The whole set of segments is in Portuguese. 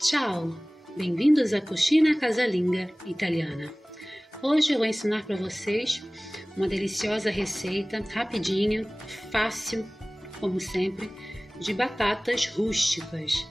Ciao! Bem-vindos à Cucina Casalinga Italiana. Hoje eu vou ensinar para vocês uma deliciosa receita, rapidinha, fácil, como sempre, de batatas rústicas,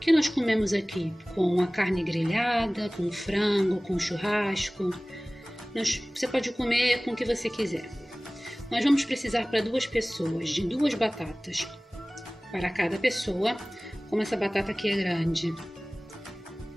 que nós comemos aqui com a carne grelhada, com frango, com churrasco. Nós, você pode comer com o que você quiser. Nós vamos precisar para duas pessoas de duas batatas para cada pessoa, como essa batata aqui é grande.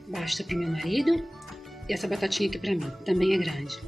Basta para meu marido e essa batatinha aqui para mim, também é grande.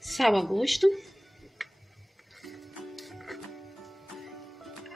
Sal a gosto.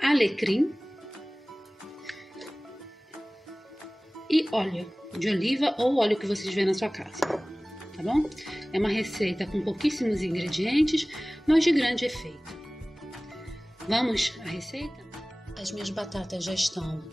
Alecrim. E óleo de oliva ou óleo que vocês vêem na sua casa, tá bom? É uma receita com pouquíssimos ingredientes, mas de grande efeito. Vamos à receita? As minhas batatas já estão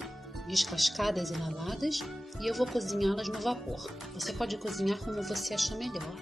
descascadas e lavadas e eu vou cozinhá-las no vapor. Você pode cozinhar como você achar melhor.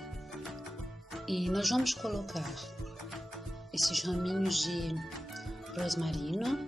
E nós vamos colocar esses raminhos de rosmarino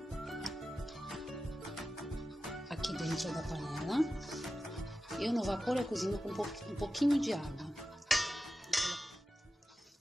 aqui dentro da panela. Eu no vapor eu cozinho com um pouquinho de água.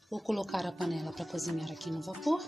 Vou colocar a panela para cozinhar aqui no vapor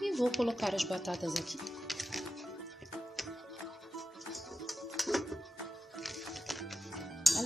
e vou colocar as batatas aqui.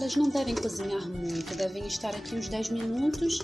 Elas não devem cozinhar muito, devem estar aqui uns 10 minutos.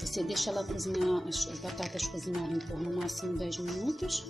Você deixa ela cozinhar, as batatas cozinharem por no máximo 10 minutos.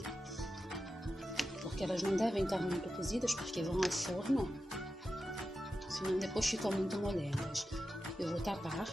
Porque elas não devem estar muito cozidas, porque vão ao forno. Senão depois ficam muito molengas. Eu vou tapar.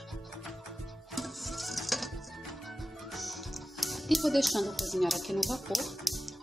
E vou deixando cozinhar aqui no vapor.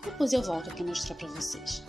Depois eu volto para mostrar para vocês.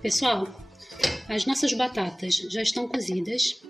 Pessoal, as nossas batatas já estão cozidas.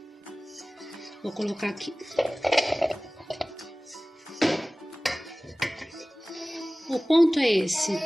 Vou colocar aqui. O ponto é esse.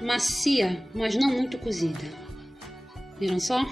Macia, mas não muito cozida. Viram só?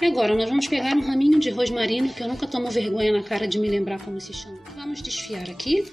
E agora nós vamos pegar um raminho de rosmarino, que eu nunca tomo vergonha na cara de me lembrar como se chama. Vamos desfiar aqui.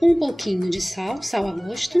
Um pouquinho de sal, sal a gosto.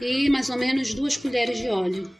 E mais ou menos duas colheres de óleo.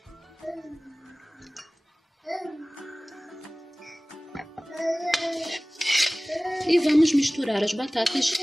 E vamos misturar as batatas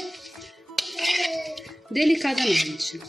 delicadamente,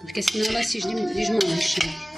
porque senão elas se desmancham.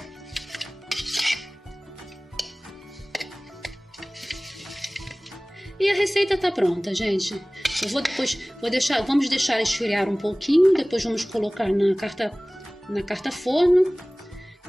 E a receita tá pronta, gente. Eu vou depois, vou deixar, vamos deixar esfriar um pouquinho, depois vamos colocar na carta, na carta forno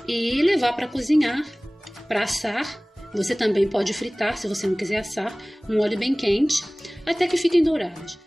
e levar para cozinhar, para assar. Você também pode fritar, se você não quiser assar, um óleo bem quente, até que fiquem douradas.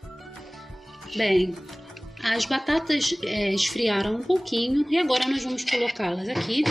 Bem, as batatas é, esfriaram um pouquinho e agora nós vamos colocá-las aqui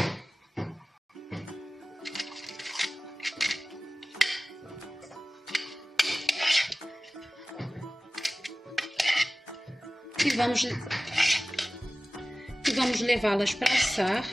e vamos, e vamos levá-las para assar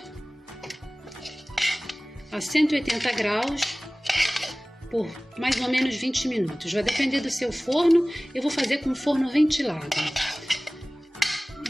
a 180 graus por mais ou menos 20 minutos. Vai depender do seu forno, eu vou fazer com forno ventilado.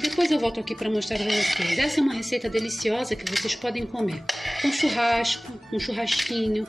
Depois eu volto aqui para mostrar para vocês. Essa é uma receita deliciosa que vocês podem comer com churrasco, com churrasquinho,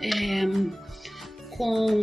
é, com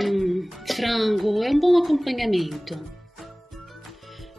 frango. É um bom acompanhamento.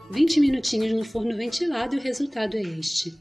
20 minutinhos no forno ventilado e o resultado é este.